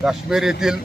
काश्मीर येथील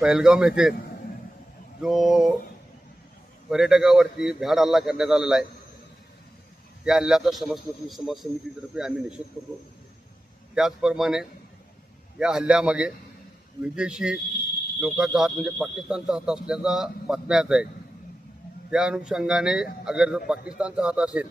पहलगाम येथे जो पर्यटकावरती भ्याड हल्ला करण्यात आलेला आहे त्या हल्ल्याचा समजपूर्वी समाज समितीतर्फे आम्ही निषेध करतो. त्याचप्रमाणे या हल्ल्यामागे विदेशी लोकांचा हात म्हणजे पाकिस्तानचा हात असल्याचा बातम्या आहेत त्या अनुषंगाने अगर जर पाकिस्तानचा हात असेल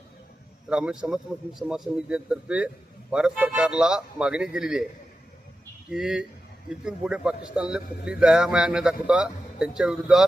तर आम्ही समस्त मुस्लिम समाज समितीतर्फे भारत सरकारला मागणी केलेली आहे की इथून पुढे पाकिस्तानला कुठली दयामाया न दाखवता त्यांच्या विरोधात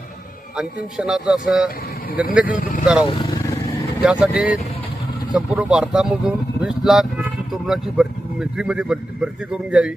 अंतिम क्षणाचा असं निर्णय घेऊन करावं. त्यासाठी संपूर्ण भारतामधून वीस लाख मुस्लिम तरुणाची भरती मिलिटरीमध्ये भरती भरती करून घ्यावी.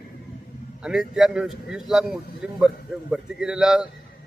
आणि त्या वीस लाख मुस्लिम भरती भरती केलेल्या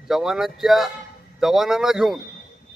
जवानांच्या जवानांना घेऊन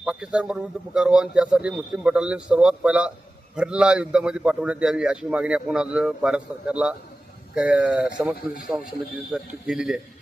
पाकिस्तान विरुद्ध पुकारवा आणि त्यासाठी मुस्लिम बटालियन सर्वात पहिला भरला युद्धामध्ये पाठवण्यात यावी अशी मागणी आपण आज भारत सरकारला क- समितीसाठी केलेली आहे.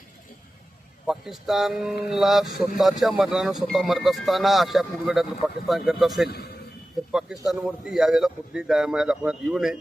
पाकिस्तानला स्वतःच्या मरणानं स्वतः मरत असताना अशा कुरगड्यात पाकिस्तान करत असेल तर पाकिस्तानवरती यावेळेला कुठली दयामाया दाखवण्यात येऊ नये.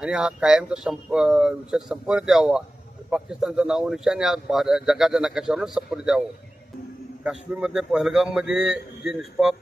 आणि हा कायमचा संप विषय संपवण्यात यावा. पाकिस्तानचं नाव निशाने आज जगाच्या नकाशावरून संपवण्यात द्यावं काश्मीरमध्ये पहलगाममध्ये जे निष्पाप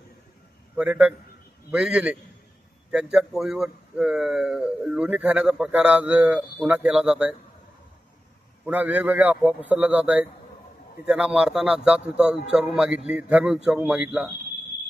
पर्यटक बळी गेले त्यांच्या टोळीवर लोणी खाण्याचा प्रकार आज पुन्हा केला जात आहे. पुन्हा वेगवेगळ्या अफवा पसरल्या जात आहेत. की त्यांना मारताना जात विचा विचारून मागितली धर्म विचारून मागितला.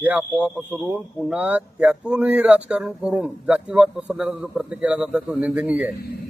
हे अफवा पसरून पुन्हा त्यातूनही राजकारण करून जातीवाद पसरण्याचा जो प्रयत्न केला जातो तो निंदनीय आहे.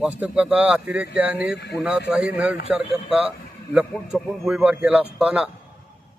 वास्तविकता अतिरेक्याने कुणाचाही न विचार करता लपून छपून गोळीबार केला असताना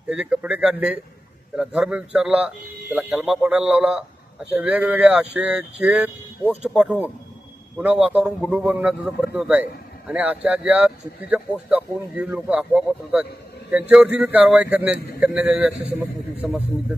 त्याचे कपडे काढले त्याला धर्म विचारला त्याला कलमा पडायला लावला अशा वेगवेगळ्या आशयाचे पोस्ट पाठवून पुन्हा वातावरण गुडू बनवण्याचा जो प्रयत्न होत आहे. आणि अशा ज्या चुकीच्या पोस्ट टाकून जे लोक अफवा पसरतात त्यांच्यावरती बी कारवाई करण्या करण्यात यावी अशी समज समज समिती